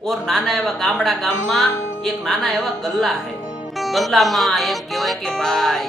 ઓર નાના એવા ગામડા ગામમાં એક નાના એવા ગલ્લા હે ગલ્લામાં એમ કહેવાય કે ભાઈ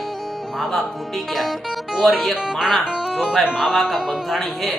मावा फूटी गया है और एक माणा जो भाई मावा का बंधानी है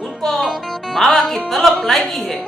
उसको मावा की तलब लगी है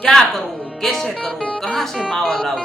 क्या करूं कैसे करूं कहां से मावा लाऊं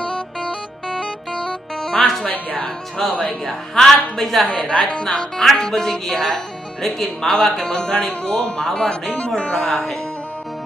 पांच वाग्या छह वाग्या हाथ बजा है रात ना आठ बजे गया है लेकिन मावा के बंधानी को मावा नहीं मिल रहा है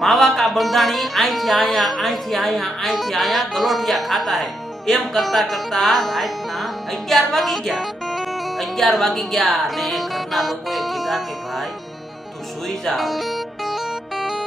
માવા કા बंधाणी आई थी आया आई थी आया आई थी आया એમ કરતા કરતા રાતના 11 વાગી ગયા. 11 વાગી ગયા ને ઘરના લોકોએ કીધા કે, ભાઈ, તું સુઈ જા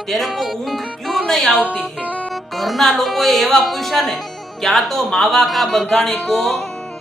તેરે કો ઊંઘ ક્યું નહીં આવતી હે? ઘરના લોકોએ એવા પૂછ્યા ને ક્યાં તો માવા કા બંધાણી કો.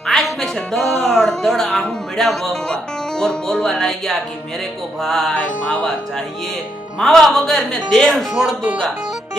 આજ મેં છે દડ દડ આહું મળ્યા વહવા. और बोलवा लग गया कि मेरे को भाई मावा चाहिए मावा वगैर मैं देह छोड़ दूंगा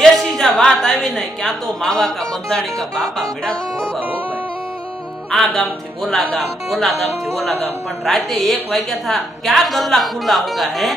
ऐसी जा बात આવી ને ક્યાં તો માવા કા બંધાણી કા બાપા મેળા તોડવા હો ભાઈ આ ગામ થી ઓલા ગામ ઓલા ગામ થી ઓલા ગામ પણ રાતે એક વાગ્યા થા ક્યાં ગલ્લા ખુલ્લા હોગા હે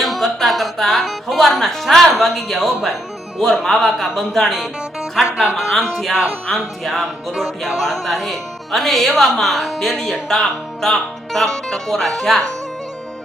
એમ કરતા કરતા સવારના ચાર વાગી ગયા હો ભાઈ ઓર માવા કા બંધાણી ખાટલામાં આમથી આમ આમથી આમ ગલોટિયા વાળતા હે અને એવામાં ડેલીએ ટાપ ટાપ ટાપ ટકોરા શા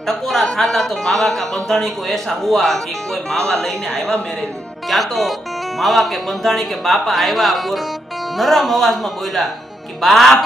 ટકોરા થાતા તો માવા કા બંધાણી को ऐसा हुआ कि कोई मावा લઈને આવ્યા મેરે लिए क्या तो मावा के બંધાણી के બાપા આવ્યા और નરમ અવાજમાં બોલ્યા કે બાપ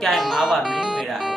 ક્યાંય માવા નહીં મળ્યા હે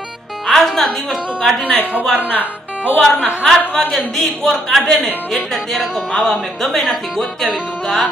આજના દિવસ તું કાઢી નાખ સવારના સવારના સાત વાગે ને દી કોર કાઢે ને એટલે તેરે તો માવા મેં ગમે નથી ગોત્યાવી દૂંગા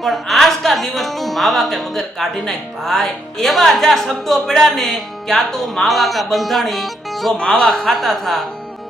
પણ આજ કા દિવસ તું માવા કે વગર કાઢી નાખ ભાઈ એવા જ્યાં શબ્દો પડ્યા ને ક્યાં તો માવા કા બંધાણી જો માવા ખાતા થા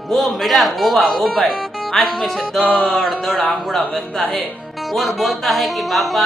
वो मेरा रोवा ओ भाई आंख में से दड़ दड़ आंगुड़ा बहता है और बोलता है कि पापा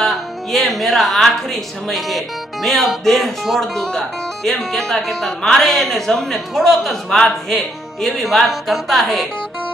ये मेरा आखिरी समय है मैं अब देह छोड़ दूंगा એમ કહેતા કહેતા મારે એને જમને થોડોક જ વાત હે એવી વાત કરતા હે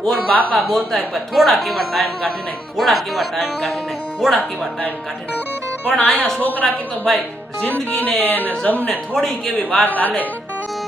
ઓર બાપા બોલતા હે "ભાઈ, થોડા કેવા ટાઈમ કાઢી નાખ થોડા કેવા ટાઈમ કાઢી નાખ થોડા કેવા ટાઈમ કાઢી નાખ પણ અહીંયા છોકરા કી તો ભાઈ જિંદગીને ને જમને થોડી કેવી વાત હાલે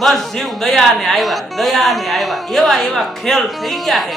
બસ જીવ ગયા ને આવ્યા ગયા ને આવ્યા એવા એવા ખેલ થઈ ગયા હે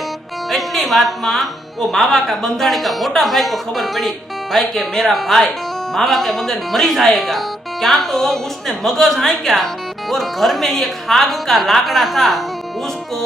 એટલી વાતમાં वो मावा का बंधाने का मोटा भाई को खबर पड़ी भाई के मेरा भाई मावा के बगैर मरी जाएगा क्या तो उसने मगज है क्या और घर में ही एक हाग का लाकड़ा था उसको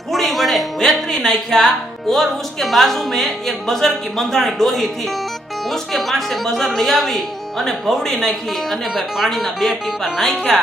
फूड़ी वड़े वेतरी नाख्या और उसके बाजू में एक बजर की बंधाणी डोही थी उसके पास से बजर લઈ આવી અને ભવડી નાખી અને ભાઈ પાણીના બે ટીપા નાખ્યા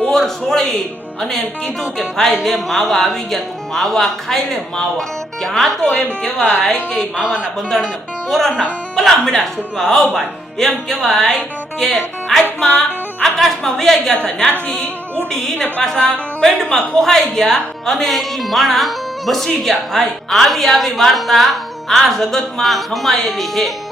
ઓર સોળી અને એમ કીધું કે, ભાઈ, લે, માવા આવી ગયા. તું માવા ખાઈ લે, માવા. ક્યાં તો એમ કહેવાય કે માવાના બંધારણને પોરાના પલા મળ્યા છૂટવા. આવ ભાઈ, એમ કહેવાય કે આત્મા આકાશમાં વયા ગયા હતા. ત્યાંથી ઉડીને પાછા પેન્ડમાં ખોહાઈ ગયા અને ઈ માણા બસી ગયા. ભાઈ, આવી આવી વાર્તા આ જગતમાં હમાયેલી છે.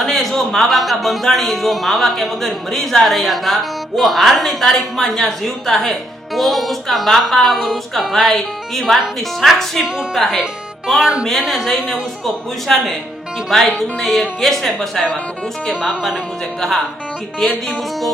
અને જો માવા કા બંધાણી જો માવા કે વગર મરી જા રહ્યા હતા वो हाल તારીખમાં ન્યા જીવતા હે. वो उसका बापा और उसका भाई ई बात સાક્ષી પૂરતા હે. પણ મેને જઈને उसको पूछा ભાઈ कि भाई तुमने ये कैसे बसाया तो उसके पापा ने मुझे कहा कि तेदी उसको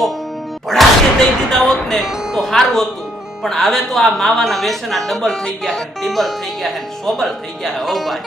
ભડાકે દઈ દીધા હોત ને તો હારું હતું. પણ હવે તો આ માવાના વેસના ડબલ થઈ ગયા હે, ટીબલ થઈ ગયા હે સોબલ થઈ ગયા હે, ઓ ભાઈ.